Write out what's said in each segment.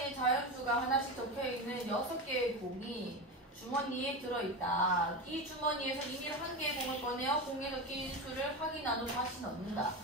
가지의 자연수가 하나씩 적혀있는 6개의 공이 주머니에 들어있다. 이 주머니에서 이미 한 개의 공을 꺼내어 공에 적힌 수를 확인한 후 다시 넣는다.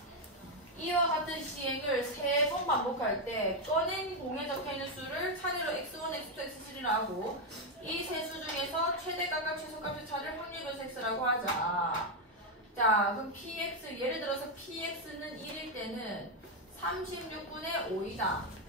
이와 같은 시행을 세 번 반복할 때 꺼낸 공에 적혀있는 수를 차례로 x1, x2, x3라 하고 이 세 수 중에서 최대값과 최소값의 차를 확률을 x라고 하자. 자, 그럼 px 예를 들어서 px는 1일 때는 36분의 5이다.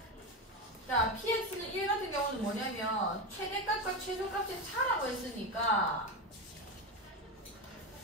자, px는 1 같은 경우는 뭐냐면 최대값과 최소값의 차라고 했으니까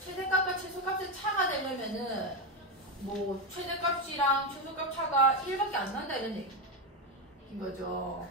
최대값과 최소값의 차가 되려면은 뭐 최대값이랑 최소값 차가 1밖에 안 난다 이런 얘기인 거죠.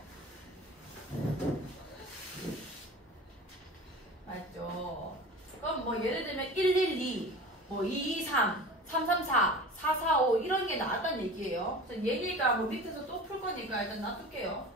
맞죠? 그럼 뭐 예를 들면 112, 뭐 223, 334, 445 이런 게 나왔단 얘기예요. 얘기가 뭐 밑에서 또 풀 거니까 일단 놔둘게요.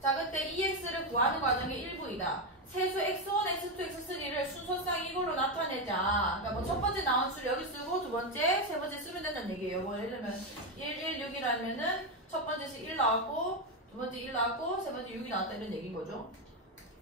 자, 그때 EX를 구하는 과정의 일부이다. 세수 x1, x2, x3를 순서상 이걸로 나타내자. 그러니까 뭐 첫 번째 나온 수를 여기 쓰고 두 번째, 세 번째 쓰면 된다는 얘기예요. 뭐 예를 들면 1, 1, 6이라면은 첫 번째에서 1 나왔고 두 번째 1 나왔고 세 번째 6이 나왔다 이런 얘기인 거죠.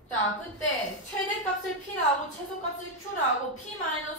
자, 그때 최대값을 P라고 최소값을 Q라고 P-Q를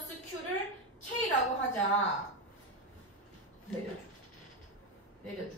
K라고 하자. 내려줘. 내려줘.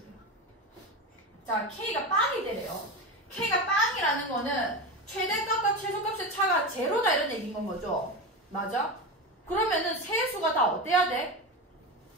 자, K가 빵이 되래요. K가 빵이라는 거는 최대값과 최소값의 차가 제로다 이런 얘기인 건 거죠. 맞아? 그러면은 세수가 다 어때야 돼?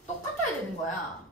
똑같아야 되는 거야.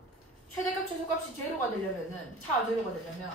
최대값, 최소값이 제로가 되려면은 차가 제로가 되려면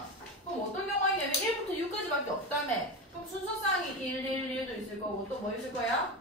그럼 어떤 경우가 있냐면 1부터 6까지밖에 없다며 그럼 순서상이 1, 1, 1도 있을 거고 또 뭐 있을 거야?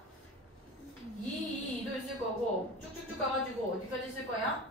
2, 2, 2도 있을 거고 쭉쭉쭉 가가지고 어디까지 있을 거야?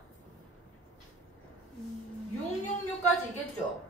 6, 6, 6까지 있겠죠?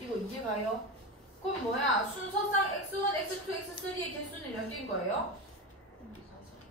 이거 이제 가요? 그럼 뭐야? 순서상 x1, x2, x3의 개수는 몇 개인 거예요?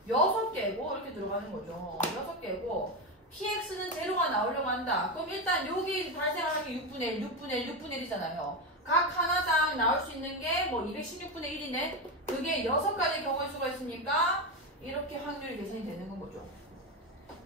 6개고 이렇게 들어가는 거죠. 6개고 px는 제로가 나오려고 한다. 그럼 일단 여기 발생하는 게 6분의 1, 6분의 1, 6분의 1이잖아요. 각 하나당 나올 수 있는 게 뭐 216분의 1이네. 그게 6가지 경우의 수가 있으니까 이렇게 확률이 계산이 되는 건 거죠.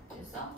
됐어?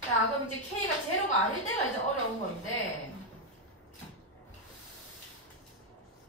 자, 그럼 이제 k가 제로가 아닐 때가 이제 어려운 건데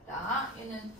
자, 얘는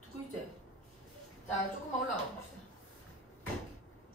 두고 있지? 자, 조금만 올라가 봅시다.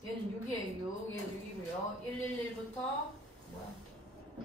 얘는 6이에요, 6. 얘는 6이고요. 111부터 뭐야?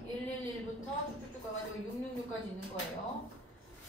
111부터 쭉쭉쭉 가가지고 666까지 있는 거예요.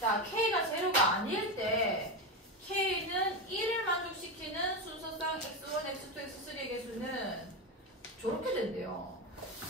자, K가 제로가 아닐 때 K는 1을 만족시키는 순서상 X1, X2, X3의 개수는 저렇게 된대요.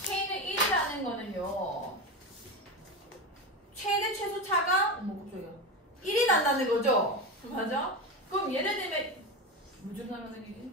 K는 1이라는 거는요. 최대 최소 차가 어머 깜짝이야 1이 난다는 거죠? 맞아? 그럼 예를 들면 무슨 말하는 얘기?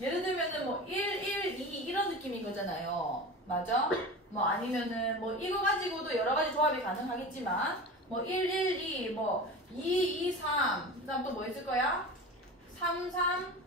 예를 들면은 뭐 1, 1, 2 이런 느낌인 거잖아요. 맞아? 뭐 아니면은 뭐 이거 가지고도 여러 가지 조합이 가능하겠지만 뭐 1, 1, 2, 뭐 2, 2, 3 그다음 또 뭐 있을 거야? 3, 3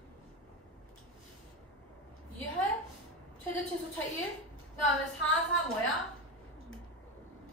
이해? 최대 최소 차 1? 그 다음에 4, 4 뭐야?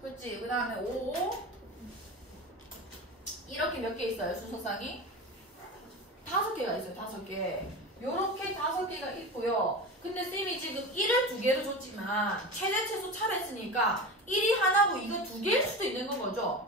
그치? 그 다음에 5, 5 이렇게 몇 개 있어요 순서상이? 다섯 개가 있어요 다섯 개 요렇게 다섯 개가 있고요 근데 쌤이 지금 1을 두 개로 줬지만 최대 최소 차례했으니까 1이 하나고 이거 두 개일 수도 있는 건 거죠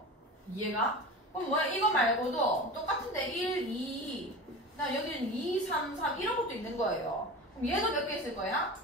이해가? 그럼 뭐야 이거 말고도 똑같은데 1, 2 그다음 여기는 2, 3, 3 이런 것도 있는 거예요 그럼 얘도 몇 개 있을 거야?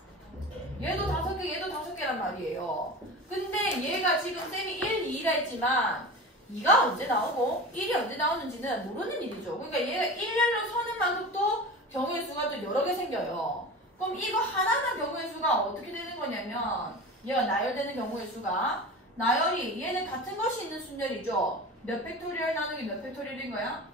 얘도 다섯 개 얘도 다섯 개란 말이에요 근데 얘가 지금 쌤이 1, 2라 했지만 2가 언제 나오고 1이 언제 나오는지는 모르는 일이죠. 그러니까 얘가 1렬로 서는 만큼 또 경우의 수가 또 여러 개 생겨요. 그럼 이거 하나만 경우의 수가 어떻게 되는 거냐면 얘가 나열되는 경우의 수가 나열이 얘는 같은 것이 있는 순열이죠. 몇 팩토리얼 나누기 몇 팩토리얼인 거야?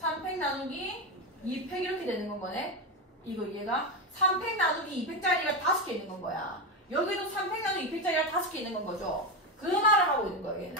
3팩 나누기 2팩 이렇게 되는 건 거네. 이거 얘가 3팩 나누기 2팩짜리가 5개 있는 건 거야. 여기도 3팩 나누기 2팩짜리가 5개 있는 건 거죠. 그 말을 하고 있는 거예요, 얘는.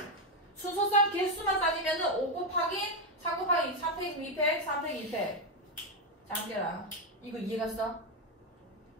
순서쌍 개수만 따지면은 5 곱하기 3 곱하기 3팩 2팩 3팩 2팩 잠겨라 이거 이해 갔어?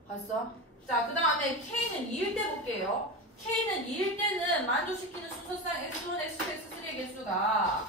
봤어? 자 그 다음에 K는 2일 때 볼게요 K는 2일 때는 만족시키는 순서상 X1, X2, X3의 개수가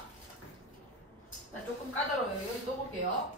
자 조금 까다로워요 여기 또 볼게요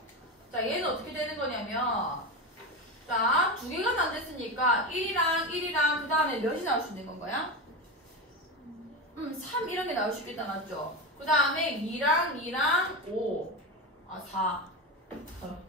자 얘는 어떻게 되는 거냐면 자 두 개가 안 됐으니까 1이랑 1이랑 그 다음에 몇이 나올 수 있는 건 거야? 음, 3 이런 게 나올 수 있겠다, 맞죠? 그 다음에 2랑 2랑 5. 아, 4. 어,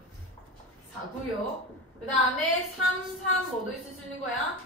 4고요. 그 다음에 3, 3 뭐도 있을 수 있는 거야?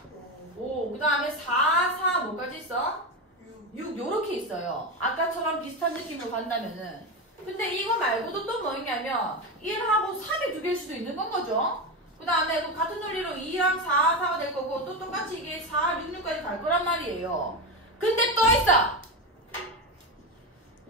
5. 그 다음에 4, 4 뭐까지 있어? 6 요렇게 있어요. 아까처럼 비슷한 느낌으로 간다면은. 근데 이거 말고도 또 뭐 있냐면 1하고 3이 두 개일 수도 있는 건 거죠. 그 다음에 또 같은 논리로 2랑 4, 4가 될 거고 또 똑같이 이게 4, 6, 6까지 갈 거란 말이에요. 근데 또 있어.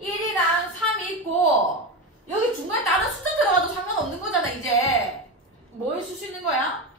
1이랑 3이 있고 여기 중간에 다른 숫자 들어가도 상관없는 거잖아 이제. 뭐 있을 수 있는 거야?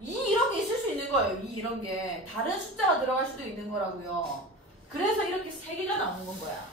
2 이런 게 있을 수 있는 거예요. 2 이런 게. 다른 숫자가 들어갈 수도 있는 거라고요. 그래서 이렇게 세 개가 나오는 건 거야.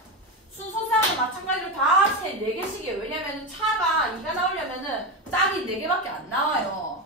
순서상은 마찬가지로 다 세, 네 개씩이에요. 왜냐면 차가 2가 나오려면은 짝이 네 개밖에 안 나와요.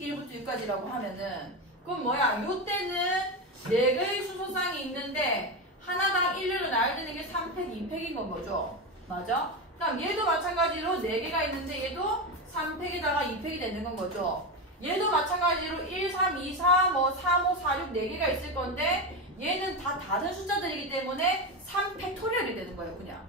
1부터 6까지라고 하면은. 그럼 뭐야? 요때는 네 개의 순서쌍이 있는데 하나당 일렬로 나열되는 게 3팩, 2팩인 건 거죠. 맞아? 그럼 얘도 마찬가지로 네 개가 있는데 얘도 3팩에다가 2팩이 되는 건 거죠. 얘도 마찬가지로 1, 3, 2, 4, 뭐 3, 5, 4, 6, 4개가 있을 건데 얘는 다 다른 숫자들이기 때문에 3 팩토리얼이 되는 거예요, 그냥.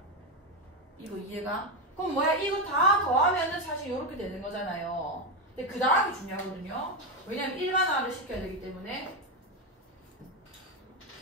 이거 이해가? 그럼 뭐야? 이거 다 더하면은 사실 이렇게 되는 거잖아요. 근데 그 다음이 중요하거든요. 왜냐면 일반화를 시켜야 되기 때문에.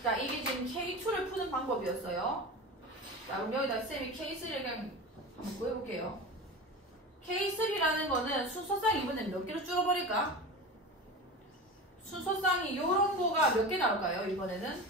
자, 이게 지금 K2를 푸는 방법이었어요. 자, 그럼 여기다 쌤이 K3를 그냥 한번 구해볼게요. K3라는 거는 순서상 이번엔 몇 개로 줄어버릴까? 순서상이 요런 거가 몇 개 나올까요? 이번에는?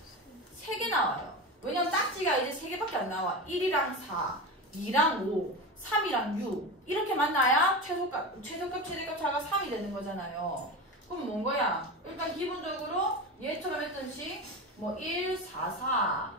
3개 나와요. 왜냐면 짝지가 이제 3개밖에 안 나와. 1이랑 4, 2랑 5, 3이랑 6. 이렇게 만나야 최소값, 최소값, 최대값 차가 3이 되는 거잖아요. 그럼 뭔 거야? 일단 기본적으로 얘처럼 했듯이 뭐 1, 4, 4,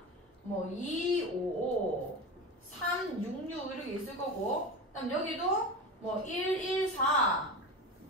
뭐 2, 5, 5, 3, 6, 6 이렇게 있을 거고 그 다음 여기도 뭐 1, 1, 4,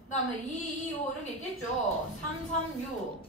그 다음에 2, 2, 5 이렇게 있겠죠. 3, 3, 6.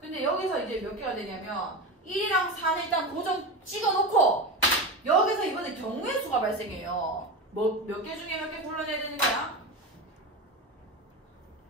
근데 여기서 이제 몇 개가 되냐면 1이랑 4는 일단 고정 찍어놓고 여기서 이번에 경우의 수가 발생해요. 뭐 몇 개 중에 몇 개 골라내야 되는 거야?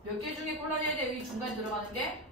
몇 개 중에 골라내야 돼? 여기 중간에 들어가는 게?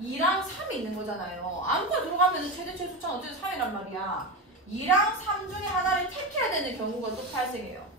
2랑 3이 있는 거잖아요. 아무거나 들어가면 최대 최소차는 어쨌든 3이란 말이야. 2랑 3 중에 하나를 택해야 되는 경우가 또 발생해요.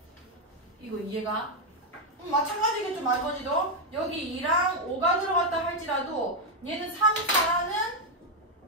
이거 이해가? 음, 마찬가지겠죠, 말번지도. 여기 2랑 5가 들어갔다 할지라도 얘는 3, 4라는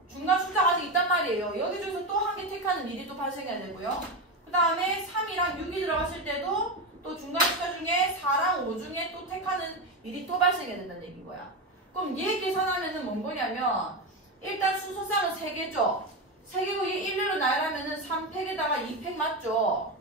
중간 숫자가 아직 있단 말이에요. 여기 중에서 또 한 개 택하는 일이 또 발생해야 되고요. 그 다음에 3이랑 6이 들어갔을 때도 또 중간 숫자 중에 4랑 5 중에 또 택하는 일이 또 발생해야 된다는 얘기인 거야. 그럼 얘 계산하면 은 뭔 거냐면 일단 순서상은 3개죠. 3개고 얘 1류로 나열하면 은 3팩에다가 2팩 맞죠?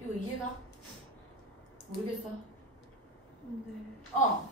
이거 이해가? 모르겠어. 근데 어.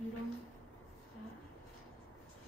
이런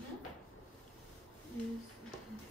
응? 일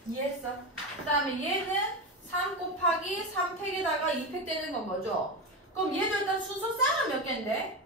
이해했어? 그 다음에 얘는 3 곱하기 3팩에다가 2팩 되는 건 거죠? 그럼 얘도 일단 순서 쌍은 몇 개인데?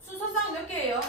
순서쌍 몇 개예요?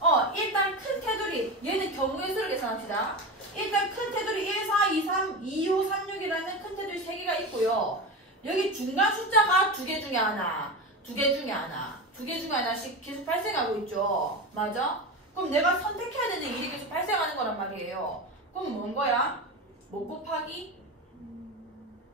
어, 일단 큰 테두리. 얘는 경우의 수를 계산합시다. 일단 큰 테두리 1, 4, 2, 3, 2, 5, 3, 6이라는 큰 테두리 3개가 있고요. 여기 중간 숫자가 두 개 중에 하나, 두 개 중에 하나, 두 개 중에 하나씩 계속 발생하고 있죠. 맞아? 그럼 내가 선택해야 되는 일이 계속 발생하는 거란 말이에요. 그럼 뭔 거야? 뭐 곱하기?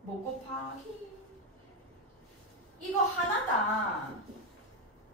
뭐 곱하기? 이거 하나당.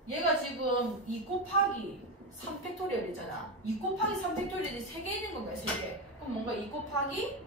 얘가 지금 2 곱하기 3팩토리얼이잖아. 2 곱하기 3팩토리얼이 3개 있는 건가요? 3개. 그럼 뭔가 2 곱하기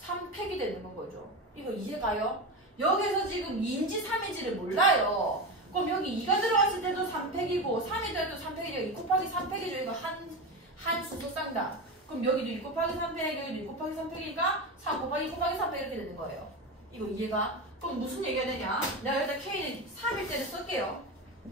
3팩이 되는 건 거죠. 이거 이해가요? 여기서 지금 2인지 3인지를 몰라요. 그럼 여기 2가 들어갔을 때도 3팩이고 3이 들어도 3팩이죠. 2 곱하기 3팩이죠. 이거 한, 한 수소쌍다. 그럼 여기도 2 곱하기 3팩, 여기도 2 곱하기 3팩이니까 3 곱하기 2 곱하기 3팩 이렇게 되는 거예요. 이거 이해가? 그럼 무슨 얘기가 되냐? 내가 일단 K는 3일 때는 쓸게요.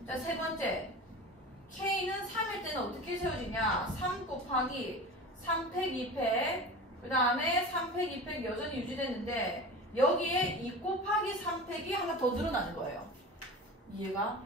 자, 세 번째. K는 3일 때는 어떻게 세워지냐? 3 곱하기 3팩, 2팩, 그 다음에 3팩, 2팩 여전히 유지되는데 여기에 2 곱하기 3팩이 하나 더 늘어나는 거예요. 이해가?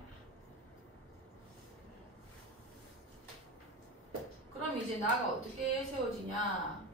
그럼 이제 나가 어떻게 세워지냐?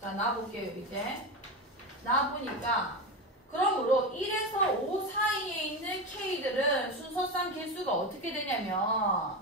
자, 나 볼게요, 이제. 나 보니까 그러므로 1에서 5 사이에 있는 K들은 순서상 개수가 어떻게 되냐면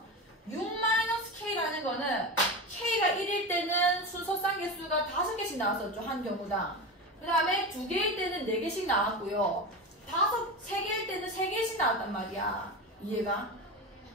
6-K라는 거는 K가 1일 때는 순서 쌍 개수가 5개씩 나왔었죠. 한 경우당. 그 다음에 2개일 때는 4개씩 나왔고요. 다섯, 3개일 때는 3개씩 나왔단 말이야. 이해가?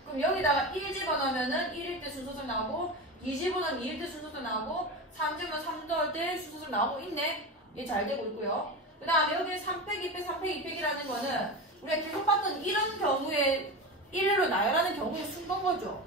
그럼 여기다가 1 집어넣으면은 1일 때 순서상 나오고 2 집어넣으면 2일 때 순서상 나오고 3 집어넣으면 3 넣을 때 순서상 나오고 있네. 이게 잘 되고 있고요. 그 다음에 여기 3팩, 2팩, 3팩, 2팩이라는 거는 우리가 계속 봤던 이런 경우에 1로 나열하는 경우에 순건 거죠.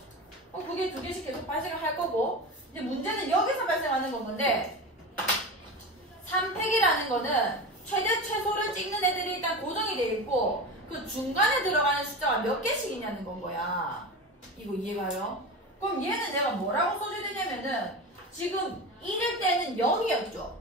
그럼 그게 두 개씩 계속 발생을 할 거고 이제 문제는 여기서 발생하는 건 건데 3팩이라는 거는 최대 최소를 찍는 애들이 일단 고정이 돼 있고 그 중간에 들어가는 숫자가 몇 개씩 있냐는 건 거야. 이거 이해가요? 그럼 얘는 내가 뭐라고 써줘야 되냐면은 지금 1일 때는 0이었죠.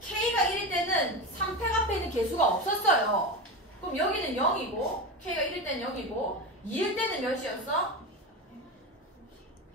K가 1일 때는 3팩 앞에 있는 개수가 없었어요. 그럼 여기는 0이고 K가 1일 때는 0이고 2일 때는 몇이었어?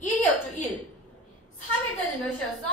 1이었죠 1 3일 때는 몇이었어?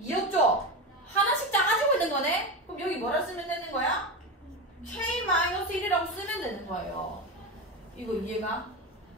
2였죠 하나씩 짜가지고 있는 거네 그럼 여기 뭐라 쓰면 되는 거야? K-1이라고 쓰면 되는 거예요 이거 이해가?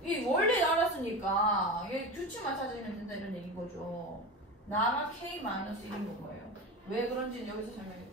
이 원래 알았으니까 얘 규칙만 찾으면 된다 이런 얘기인 거죠 나가 K-1인 건 거예요 왜 그런지는 여기서 설명해줘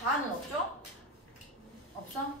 다는 없죠? 없어?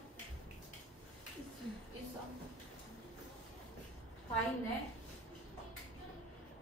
있어. 다 있네.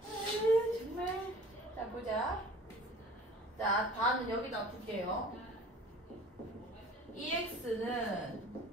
아유, 정말. 자, 보자. 자, 다는 여기다 풀게요. EX는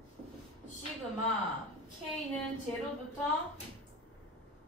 시그마, K는 제로부터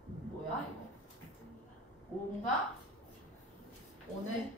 뭐야, 이거? 5인가? 오늘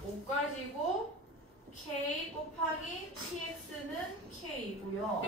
5까지고 K 곱하기 PX는 K이고요.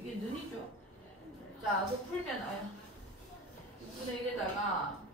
이게 눈이죠. 자, 그거 풀면 아유. 6분의 1에다가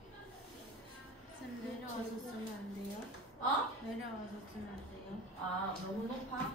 내려와서 안 돼요? 아, 너무 높아?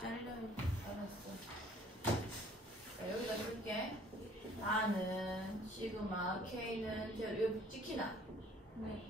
잘려요. 알았어. 자, 여기다 줄게. 나는 시그마, K는 제로. 여기 찍히나? 네.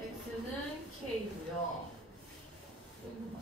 X는 K고요. 그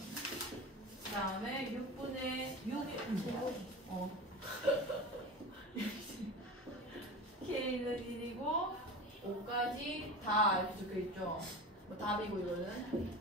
다음에 6분의 6이 어. K는 1이고 5까지 다 이렇게 적혀 있죠. 뭐 답이고 이거는.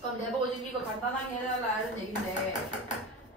그럼 지금 이거 간단하게 해달라 이런 얘긴데.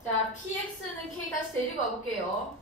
자, PX는 K 다시 데리고 와볼게요.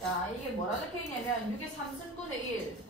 자, 이게 뭐라 적혀 있냐면 6의 3승분의 1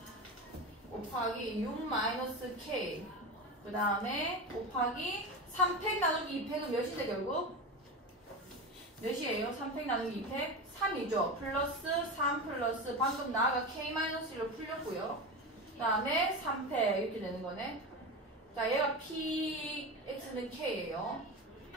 곱하기 6 마이너스 K 그 다음에 곱하기 3팩 나누기 2팩은 몇이죠 결국? 몇이에요? 3팩 나누기 2팩? 3이죠. 플러스 3 플러스 방금 나아가 K-1로 풀렸고요. 그 다음에 3팩 이렇게 되는 거네. 자 얘가 PX는 K예요.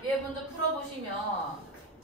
얘 먼저 풀어보시면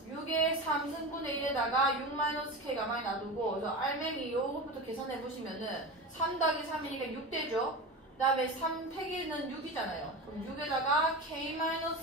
6의 3승분의 1에다가 6-K 가만히 놔두고 저 알맹이 요것부터 계산해 보시면은 3 더하기 3이니까 6되죠. 그 다음에 3 팩이는 6이잖아요. 그럼 6에다가 K-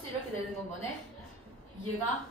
이렇게 되는 건 거네. 이해가?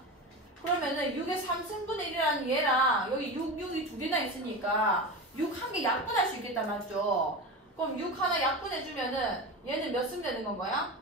그러면은 6의 3승분의 1이라는 얘랑 여기 6, 6이 두 개나 있으니까 6 한 개 약분할 수 있겠다 맞죠? 그럼 6 하나 약분해주면은 얘는 몇 승 되는 건 거야?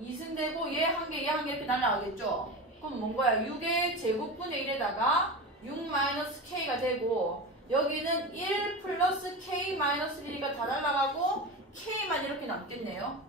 2승 되고 얘 한 개, 얘 한 개 이렇게 날라가겠죠? 그럼 뭔 거야? 6의 제곱분의 1에다가 6-K가 되고 여기는 1 플러스 K 마이너스 1이가 다 날라가고 K만 이렇게 남겠네요.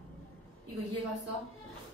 이거 이해 갔어?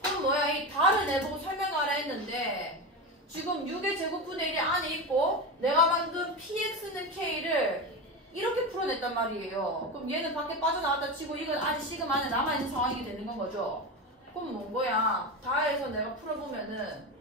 그럼 뭐야? 이 다른 애보고 설명하라 했는데 지금 6의 제곱분의 1이 안에 있고 내가 방금 PX는 K를 이렇게 풀어냈단 말이에요. 그럼 얘는 밖에 빠져나왔다 치고 이건 아직 시금 안에 남아있는 상황이 되는 건 거죠. 그럼 뭔 거야? 다 해서 내가 풀어보면은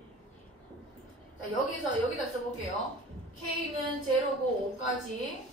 자 여기서 여기다 써볼게요. K는 제로고 5까지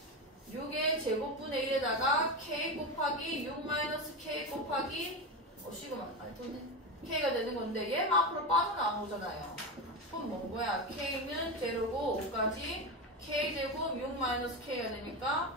6의 제곱분의 1에다가 K 곱하기 6-K 곱하기 어 시그마 아니 돈네 K가 되는 건데 얘만 앞으로 빠져나오잖아요. 그럼 뭔 거야? K는 제로고 5까지 K 제곱 6-K가 되니까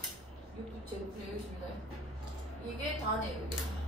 6 제곱분의 1입니다. 이게 다네요. 이게.